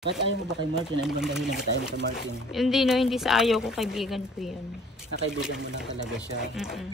Ba't ayaw mo ba kay Martin? Ano bang dahilan ba't ayaw mo kay Martin? Hindi no, hindi sa ayaw ko, kaibigan ko yun. Nakaibigan mo lang talaga siya. Mm-mm.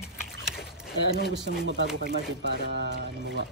Eh, anong gusto mong mabago kay Martin para ano mo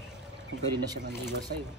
kung pwede na siya manligaw sa'yo?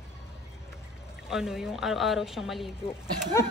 Ano, yung araw-araw siyang maligo.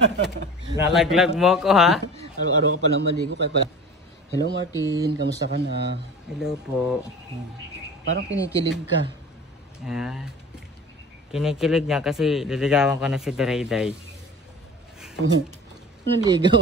Lalaglag mo ko ha? Araw-araw ka palang maligo kaya pala. Hello Martin, kamusta ka na? Hello po. Hmm. Parang kinikilig ka. Ah, kinikilig niya kasi liligawan ko na si Drayday. Naligaw.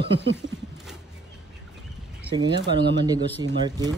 Sige nga, paano nga manligaw si Martin?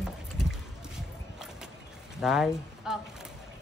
Day, Oh.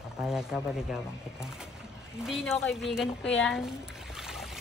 papayag ka ba ligawan kita? Hindi no, kaibigan ko yan.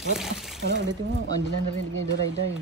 What? Ano, ulitin mo. Hindi na narinig ni Durayday.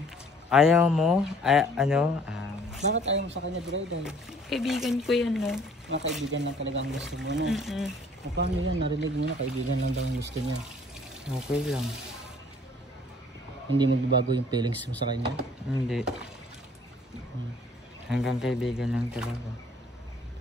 Ayaw mo? Ay, ano? Um, Bakit ayaw mo sa kanya Durayday? Kaibigan ko yan no. Mga kaibigan lang talaga ang gusto mo, no? Mm-mm. O paano yan? Narinig mo na kaibigan lang daw ang gusto niya. okay lang. Hindi magbabago yung feelings mo sa kanya. Hindi. Hmm. Hanggang kaibigan lang talaga.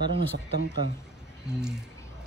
Parang nasaktan ka. Hmm.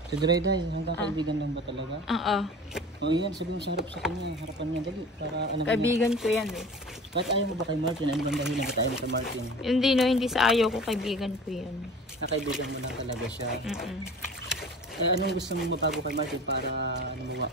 Si Durayday, hanggang kaibigan lang ba talaga? Oo. O yan, sabihin mo sa harap sa kanya. Harapan niya dali. Para alam niya. Kaibigan ko yan eh. Ba't ayaw mo ba kay Martin? Ano bang dahilan ba't ayaw mo kay Martin? Hindi no, hindi sa ayaw ko, kaibigan ko yun. Nakaibigan mo lang talaga siya. Mm-mm. Eh, anong gusto mong mabago kay Martin para ano mo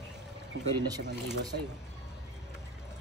kung pwede na siya manligaw sa'yo?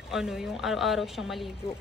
Ano, yung araw-araw siyang maligo.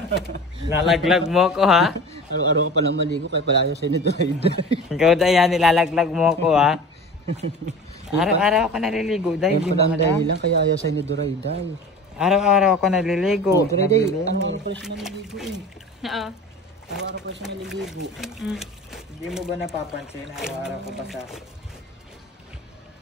Lalaglag mo ko ha? Araw-araw ka palang maligo kaya pala ayaw sa'yo ni Durayday. Ikaw Dayan, nilalaglag mo ko ha? Araw-araw ako naliligo, Day. Hindi mo alam. dahilan kaya ayaw sa'yo ni. Araw-araw ako naliligo. Oh, Durayday, Naliligo. ano ano pala siya naliligo eh. Oo. Araw-araw pala siya naliligo. Mm. Hindi mo ba napapansin? Araw-araw ko pa sa...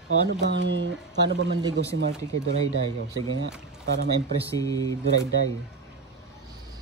O ano bang, paano ba manligaw si Martin kay Durayday? O sige nga, para ma-impress si Durayday.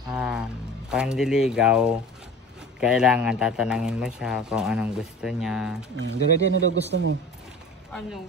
Um, pandiligaw, kailangan tatanungin mo siya kung anong gusto niya. Mm, Durayday, ano daw gusto mo? Ano?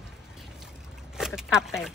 Kape.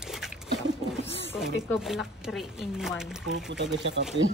Kopi ko black 3 in 1. Puro po talaga siya kapin.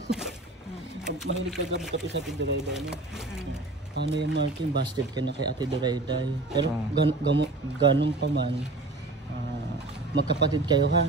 Pag mahilig ka gamit kape sa Ate Durayday, no? Paano yung Martin? Busted ka na kay Ate Durayday. Pero Ah. gan ganun pa man, ah, magkapatid kayo ha.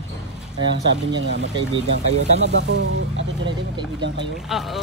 Kaya ang sabi niya nga, magkaibigan kayo. Tama ba ko, Ate Durayday, magkaibigan kayo? Oo.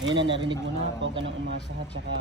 Ayun na, narinig mo na. Huwag ka nang umasa ha. Tsaka,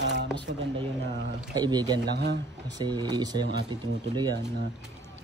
ah, mas maganda yun na kaibigan lang ha. Kasi isa yung ating tinutuluyan na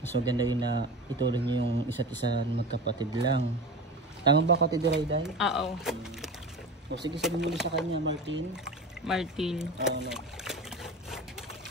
mas maganda yun na ituloy niyo yung isa't isa magkapatid lang. Tama ba Ate Durayday? Oo. O, sige, sabi mo sa kanya, Martin. Martin. Ano?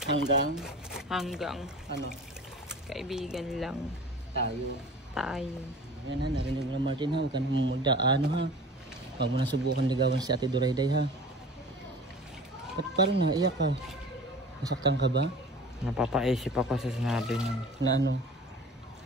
Hanggang, Hanggang ano, kaibigan lang tayo. tayo. Yan ha, narinig mo na Martin ha. Huwag ka na mumulda. Ano ha? Huwag mo na subukan ligawan si Ate Durayday ha. Ba't parang naiyak ka? Nasaktan ka ba? Napapaisip ako sa sinabi niya. Na ano?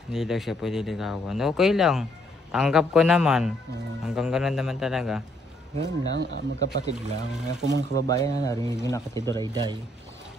Hindi daw siya pwede ligawan. Okay lang. Tanggap ko naman. Uh, Hanggang ganun naman talaga. Ngayon lang, ah, magkapatid lang. Po mga kababayan na narinig na Ate Durayday.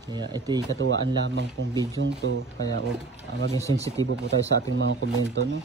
Kaya ito'y katuwaan lamang pong video to. Kaya ah, maging sensitibo po tayo sa ating mga komento. No?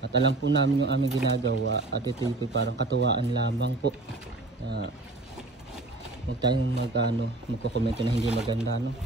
At alam po namin yung aming ginagawa. At ito'y po parang katuwaan lamang po. Uh, huwag tayong mag, ano, magkukomento na hindi maganda. No?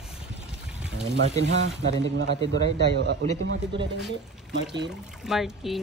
Ayan, Martin ha, narinig mo na Ate Durayday. O, ah, ulitin mo Ate Durayday ulit. Martin. Martin.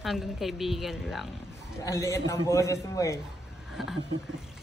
Hanggang kaibigan lang. Ang liit ng boses mo eh.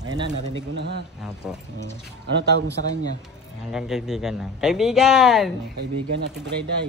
Ayan na, narinig mo na ha. Opo. Uh, ano tawag mo sa kanya? Hanggang kaibigan lang. Kaibigan! Mga kaibigan natin Durayday.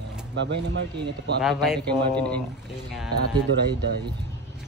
Uh, babay na Martin. Ito po ang Bye-bye update kay po. Martin and Ingat. sa Ate.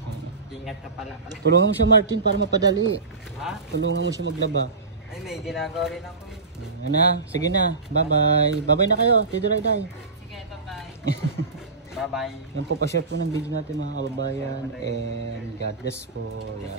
Uh, Ingat ka pala. tulungan mo siya Martin para mapadali. Ha? Tulungan mo siya maglaba. Ay, may ginagawa rin ako eh. Ayan na, sige na. Bye-bye. Bye-bye na kayo, Ate Durayday. Sige, bye-bye. Bye-bye. Yan po, pa-share po ng video natin mga kababayan. And God bless po. Yan.